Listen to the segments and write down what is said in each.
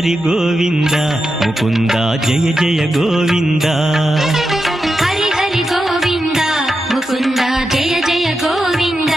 హరి గోవింద ముకుంద జయ జయ గోవింద. హరి హరి గోవింద ముకుంద జయ జయ గోవింద.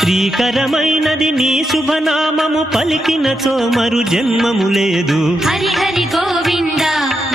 శ్రీకరమైనది నీ శుభనామము పలికిన చోమరు జన్మము లేదు. హరి హరి గోవింద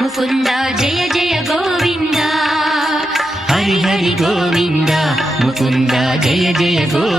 ముకుంద జయ జయ గోవింద. హరి హరి గోవింద ముకుంద జయ జయ గోవింద.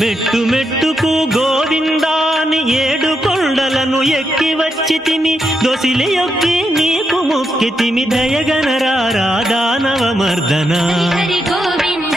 మెట్టు మెట్టుకు గోవిందాని ఏడు కొండలను ఎక్కి వచ్చితిమి దొసిలి యొక్కి నీకు మొక్కితిమి దయగనరారా దానవ మర్దన హరి గోవింద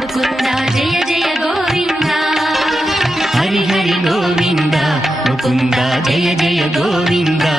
ముకుంద జయ జయ గోవింద. హరి హరి గోవింద ముకుంద జయ జయ గోవిందా.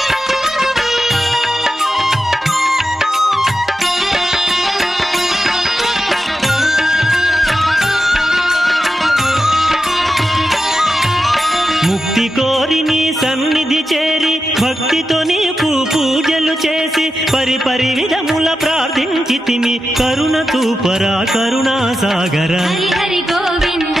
చేరి భక్తితో నీకు పూజలు చేసి పరిపరి విధముల ప్రార్థించితిమి కరుణ చూపరా కరుణా సాగర. హరి గోవింద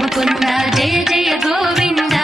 ముకుంద జయ జయ గోవింద.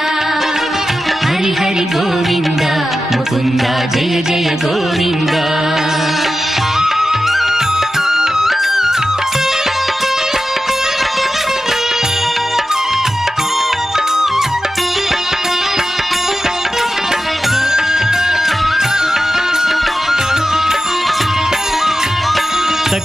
హరి హరి గోవింద ముకుంద జయ జయ గోవింద.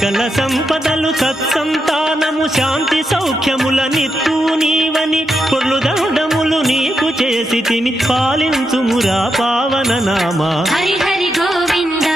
సకల సంపదలు సత్సంతానము శాంతి సౌఖ్యముల నిత్తు నీవని పొర్లు దండములు నీకు చేసి తిని పాలించుమురా పావన నామా. హరి హరి గోవింద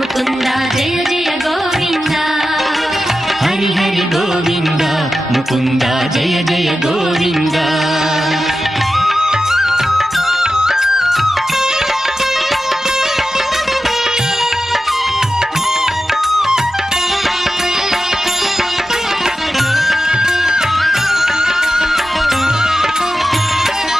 ముకుంద జయ జయ గోవింద. హరి హరి గోవింద ముకుంద జయ జయ గోవింద.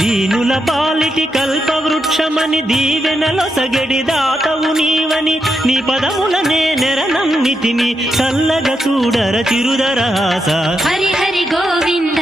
దీనుల పాలిటి కల్పవృక్షమని దీవెనలో సగడి దాతవు నీవని నీ పదములనే నెరనమ్మితిమి చల్లగా చూడర చిరుదరహాస హరి హరి గోవింద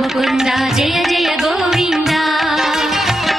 ముకుంద జయ జయ గోవింద.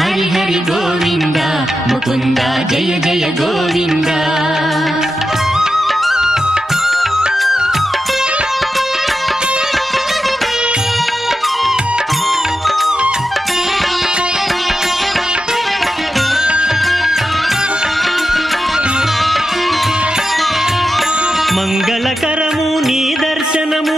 హరి హరి గోవింద ముకుంద జయ జయ గోవింద.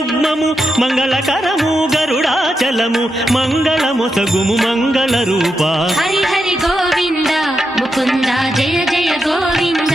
పదయుగ్మము మంగళకరము గరుడాచలము మంగళమొసగుము మంగళ రూప హరి హరి గోవింద ముకుంద జయ జయ గోవింద.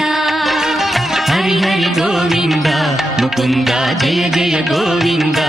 హరి హరి గోవింద ముకుంద జయ జయ గోవింద.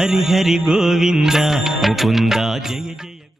హరి హరి గోవింద ముకుంద జయ జయ